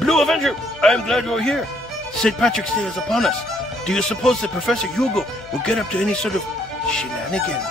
Blue Avenger, I'm glad you're here. St. Patrick's Day is upon us. Do you suppose that Professor Hugo will get up to any sort of shenanigans?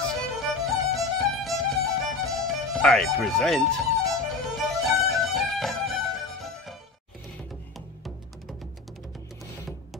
I present.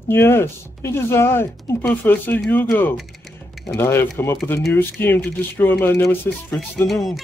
Yes, it is I, Professor Hugo. And I have come up with a new scheme to destroy my nemesis Fritz the Gnome.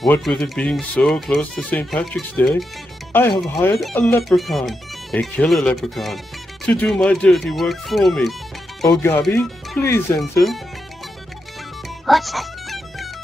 What with it being so close to St. Patrick's Day, I have hired a leprechaun, a killer leprechaun, to do my dirty work for me. Oh, Ogabi, please enter. What's that?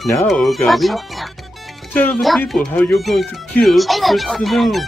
Now, oh, Ogabi, that? tell the people how you're going to kill Fritz the Gnome. Wait,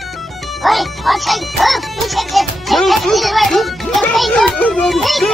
I'll take, oh, you take him, take him,